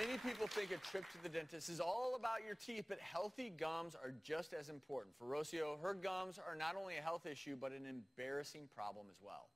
Many people think a trip to the dentist is all about your teeth, but healthy gums are just as important. For Rocio, her gums are not only a health issue, but an embarrassing problem as well.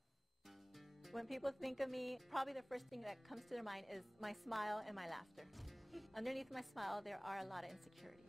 When people think of me, probably the first thing that comes to their mind is my smile and my laughter. Underneath my smile, there are a lot of insecurities.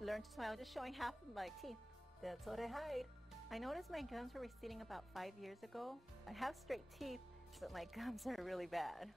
Learn to smile just showing half of my teeth. That's what I hide. I noticed my gums were receding about five years ago. I have straight teeth, but my gums are really bad.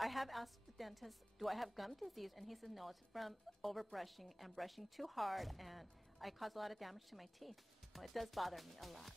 I have asked the dentist, do I have gum disease? And he said, no, it's from overbrushing and brushing too hard, and I cause a lot of damage to my teeth. It does bother me a lot.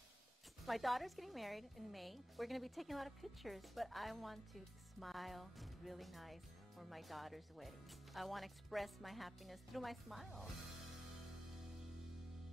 My daughter's getting married in May. We're going to be taking a lot of pictures, but I want to smile really nice for my daughter's wedding. I want to express my happiness through my smile.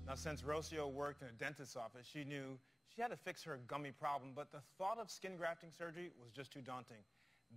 Now, since Rocio worked in a dentist's office, she knew she had to fix her gummy problem, but the thought of skin grafting surgery was just too daunting.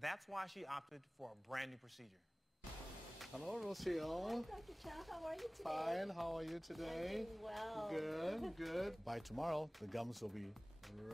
That's why she opted for a brand new procedure. Hello, Rocio. Hi, Dr. Chao. How are you today? Fine. How are you today? I'm doing well. Good, good. By tomorrow, the gums will be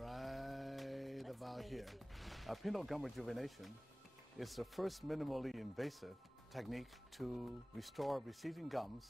right That's about amazing. here. A pinhole gum rejuvenation is the first minimally invasive technique to restore receding gums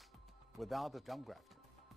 without the gum grafting.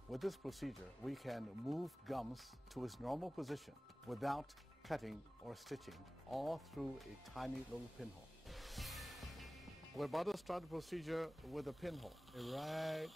With this procedure, we can move gums to its normal position without cutting or stitching, all through a tiny little pinhole. We're about to start the procedure with a pinhole right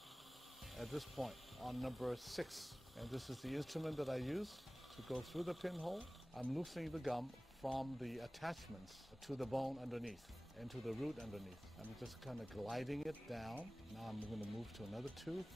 at this point on number six. And this is the instrument that I use to go through the pinhole. I'm loosening the gum from the attachments to the bone underneath and to the root underneath. I'm just kind of gliding it down. Now I'm going to move to another tooth.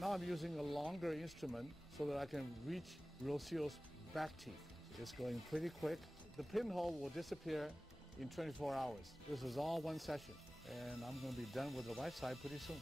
Now I'm using a longer instrument so that I can reach Rocio's back teeth. It's going pretty quick. The pinhole will disappear in 24 hours. This is all one session and I'm going to be done with the right side pretty soon.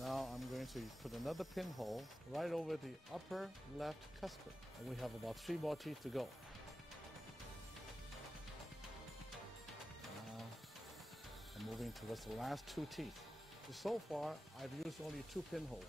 Now I'm going to put another pinhole right over the upper left cuspid. And we have about three more teeth to go. Now I'm moving towards the last two teeth. So far, I've used only two pinholes.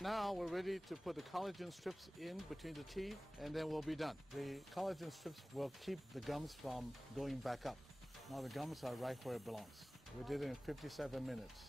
Now we're ready to put the collagen strips in between the teeth and then we'll be done. The collagen strips will keep the gums from going back up. Now the gums are right where it belongs. We did it in 57 minutes.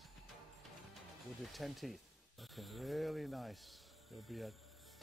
We did 10 teeth. Okay, really nice. There'll be a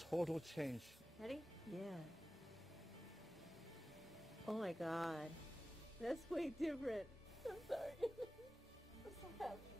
total change. Ready? Yeah. Oh my God. That's way different. I'm sorry. I'm so happy.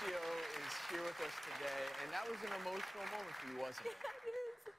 Rocio is here with us today, and that was an emotional moment for you, wasn't it? it is.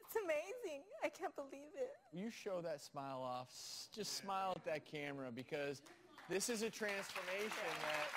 It's amazing. I can't believe it. you show that smile off. Just smile at that camera because this is a transformation that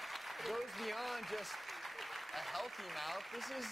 goes beyond just a healthy mouth. This is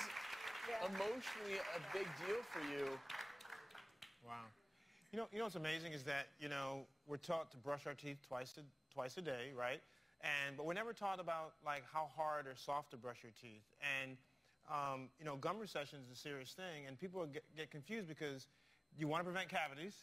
Yeah. emotionally a big deal for you. Wow. You know, you know what's amazing is that, you know, we're taught to brush our teeth twice a, twice a day, right? And, but we're never taught about, like, how hard or soft to brush your teeth. And, um, you know, gum recession is a serious thing, and people get, get confused because you want to prevent cavities,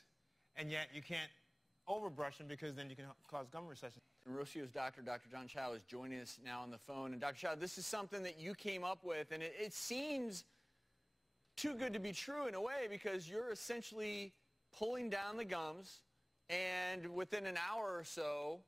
and yet you can't overbrush them because then you can cause gum recession. Rocio's doctor, Dr. John Chao, is joining us now on the phone. And Dr. Chao, this is something that you came up with, and it, it seems too good to be true in a way because you're essentially pulling down the gums, and within an hour or so,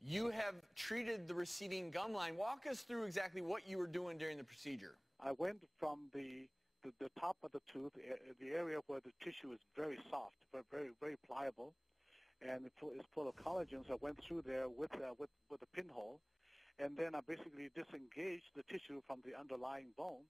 you have treated the receding gum line. Walk us through exactly what you were doing during the procedure. I went from the, the, the top of the tooth, the area where the tissue is very soft, very, very, pliable, and it's full of collagen. So I went through there with, uh, with, with a pinhole, and then I basically disengaged the tissue from the underlying bone,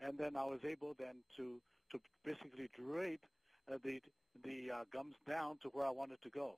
and then I was able then to, to basically drape uh, the, the uh, gums down to where I wanted to go.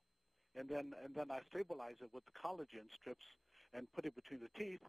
And then, and then I stabilize it with the collagen strips and put it between the teeth,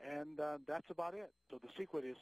and uh, that's about it. So the secret is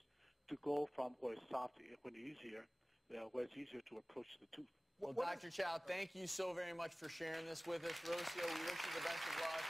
to go from where it's soft when it's easier, uh, where it's easier to approach the tooth. Well, Dr. Chao, thank you so very much for sharing this with us. Rocio, we wish you the best of luck.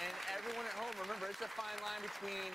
And everyone at home, remember, it's a fine line between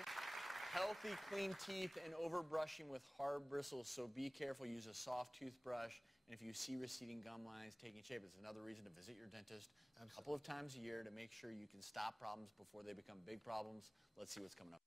healthy, clean teeth and overbrushing with hard bristles. So be careful. Use a soft toothbrush. And if you see receding gum lines taking shape, it's another reason to visit your dentist a couple of times a year to make sure you can stop problems before they become big problems. Let's see what's coming up.